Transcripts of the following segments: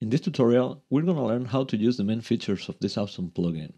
In this tutorial, we're gonna learn how to use the main features of this awesome plugin.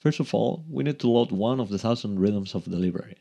First of all, we need to load one of the thousand rhythms of the library,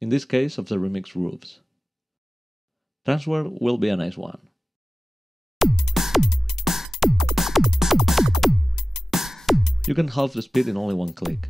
in this case of the remix grooves. Transfer will be a nice one. You can halve the speed in only one click.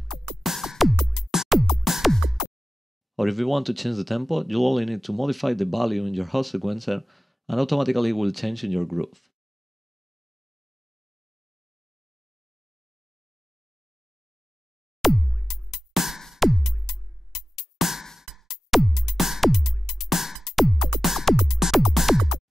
Or if you want to change the tempo, you'll only need to modify the value in your host sequencer and automatically it will change in your groove.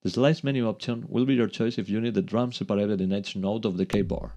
The slice menu option will be your choice if you need the drum separated in each note of the keyboard,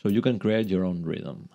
so you can create your own rhythm.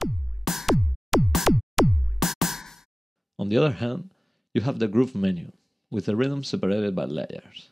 On the other hand, you have the groove menu, with the rhythm separated by layers.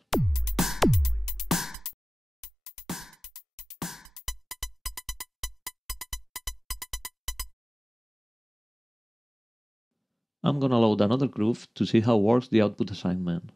I'm gonna load another groove to see how works the output assignment.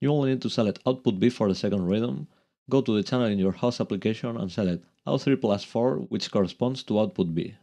You only need to select output B for the second rhythm, go to the channel in your house application and select Out3 plus 4 which corresponds to output B.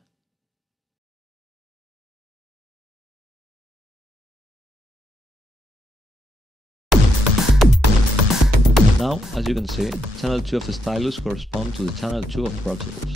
Now, as you can see, channel 2 of the Stylus corresponds to the channel 2 of Pro Tools.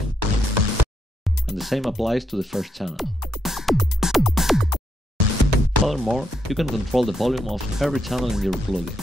And the same applies to the first channel. Furthermore, you can control the volume of every channel in your plugin.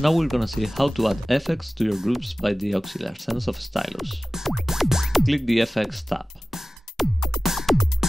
Now we're gonna see how to add effects to your groups by the auxiliar sends of Stylus. Click the Effects tab.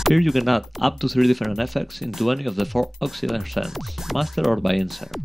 Here you can add up to 3 different effects into any of the 4 auxiliar sends, master or by insert.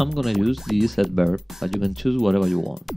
I'm gonna use the EZ verb, but you can choose whatever you want.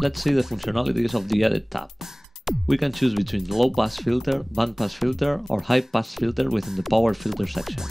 Let's see the functionalities of the Edit tab. We can choose between low pass filter, band pass filter or high pass filter within the power filter section.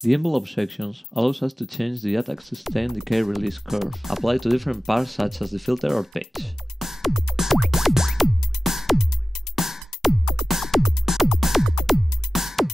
The envelope sections allows us to change the attack sustain decay release curve applied to different parts such as the filter or pitch.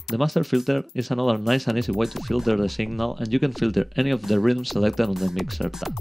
The master filter is another nice and easy way to filter the signal and you can filter any of the rhythms selected on the mixer tab.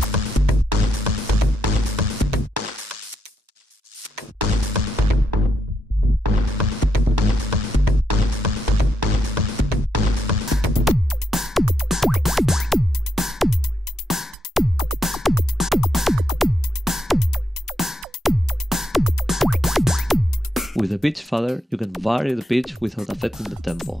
The pitch fader, you can vary the pitch without affecting the tempo.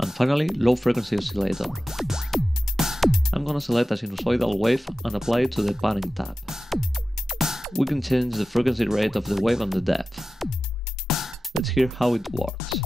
And finally, low frequency oscillator. I'm gonna select a sinusoidal wave and apply it to the panning tab. We can change the frequency rate of the wave and the depth. Let's hear how it works.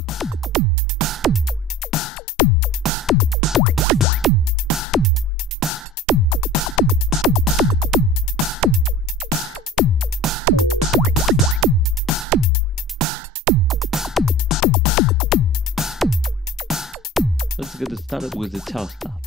Started with the Chaos tab.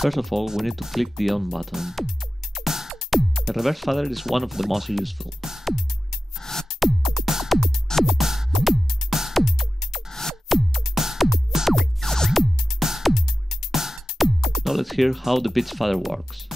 First of all, we need to click the On button. The reverse fader is one of the most useful. Now let's hear how the pitch fader works.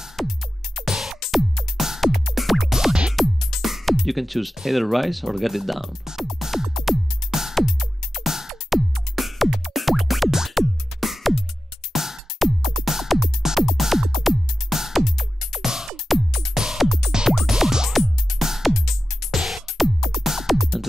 You can choose either rise or get it down.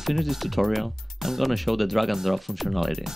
Finish this tutorial, I'm gonna show the drag and drop functionality.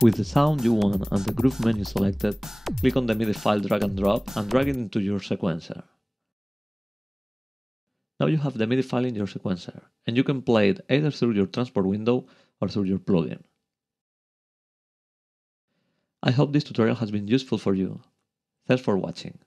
With the sound you want and the groove menu selected, click on the MIDI file drag and drop and drag it into your sequencer. Now you have the MIDI file in your sequencer, and you can play it either through your transport window or through your plugin. I hope this tutorial has been useful for you. Thanks for watching.